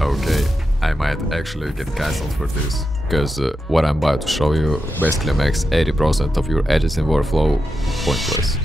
Okay, I might actually get cancelled for this, because uh, what I'm about to show you basically makes 80% of your editing workflow pointless.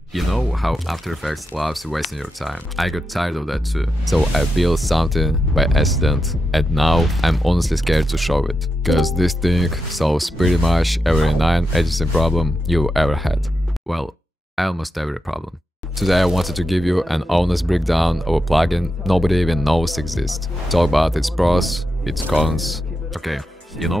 You know how After Effects loves wasting your time. I got tired of that too. So I built something by accident and now I'm honestly scared to show it. Cause this thing solves pretty much every 9 editing problem you ever had. Well, almost every problem. Today I wanted to give you an honest breakdown of a plugin nobody even knows exists. Talk about its pros, its cons. Okay, you know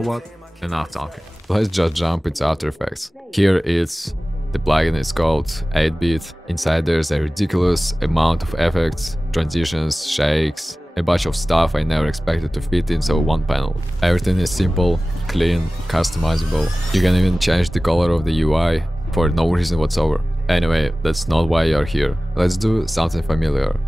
what? Enough talking. Let's just jump into After Effects. Here it's the plugin is called 8-bit. Inside there's a ridiculous amount of effects, transitions, shakes, a bunch of stuff I never expected to fit into one panel. Everything is simple, clean, customizable. You can even change the color of the UI for no reason whatsoever. Anyway, that's not why you're here. Let's do something familiar.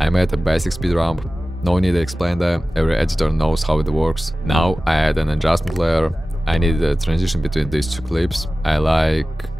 I made a basic speed ramp. No need to explain that, every editor knows how it works. Now I add an adjustment layer. I need a transition between these two clips. I like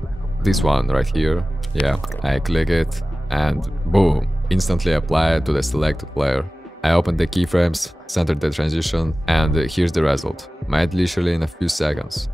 this one right here. Yeah, I click it and boom, instantly apply it to the selected layer. I open the keyframes, center the transition, and here's the result. Made literally in a few seconds.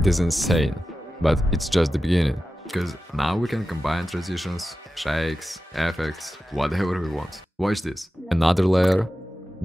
This is insane, but it's just the beginning. Because now we can combine transitions, shakes, effects, whatever we want. Watch this. Another layer,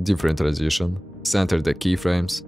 different transition, center the keyframes,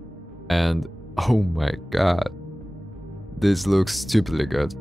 and oh my god. This looks stupidly good.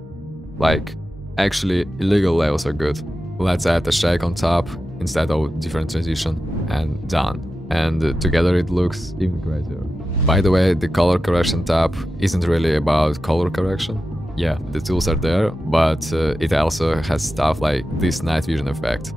Like, actually, illegal levels are good. Let's add a shake on top instead of different transition and done. And together it looks even greater. By the way, the color correction tab isn't really about color correction. Yeah, the tools are there, but uh, it also has stuff like this night vision effect.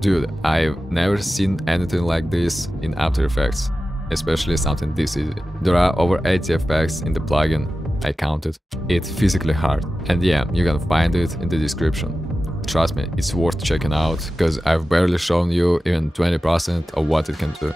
Dude, I've never seen anything like this in After Effects, especially something this easy. There are over 80 effects in the plugin, I counted. It's physically hard. And yeah, you can find it in the description. Trust me, it's worth checking out, because I've barely shown you even 20% of what it can do.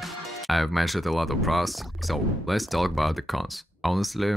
I've mentioned a lot of pros, so let's talk about the cons. Honestly,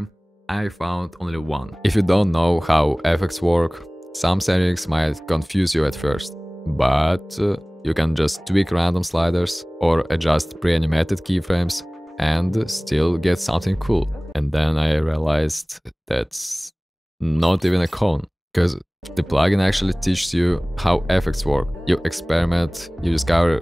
I found only one. If you don't know how effects work, some settings might confuse you at first, but uh, you can just tweak random sliders or adjust pre-animated keyframes and still get something cool. And then I realized that's not even a con, because the plugin actually teaches you how effects work. You experiment, you discover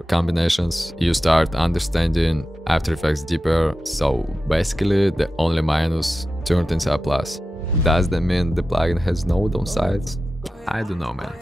combinations, you start understanding After Effects deeper, so basically the only minus turned into a plus. Does that mean the plugin has no downsides? I don't know man.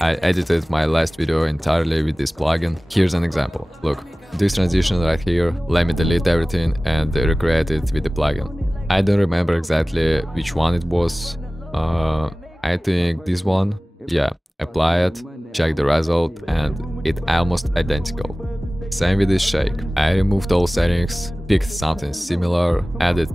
I edited my last video entirely with this plugin. Here's an example. Look, this transition right here, let me delete everything and recreate it with the plugin. I don't remember exactly which one it was. Uh, I think this one. Yeah, apply it, check the result and it almost identical. Same with this shake. I removed all settings, picked something similar, added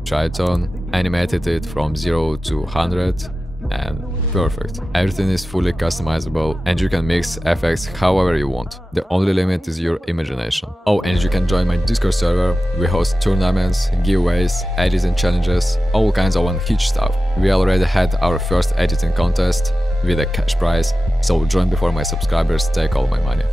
Tritone, animated it from 0 to 100 and perfect. Everything is fully customizable and you can mix effects however you want. The only limit is your imagination. Oh, and you can join my Discord server. We host tournaments, giveaways, editing challenges, all kinds of unhinged stuff. We already had our first editing contest with a cash prize, so join before my subscribers take all my money.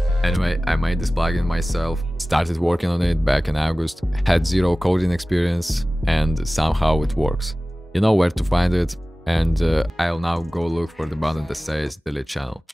Anyway, I made this plugin myself, started working on it back in August, had zero coding experience, and somehow it works. You know where to find it, and uh, I'll now go look for the button that says delete channel.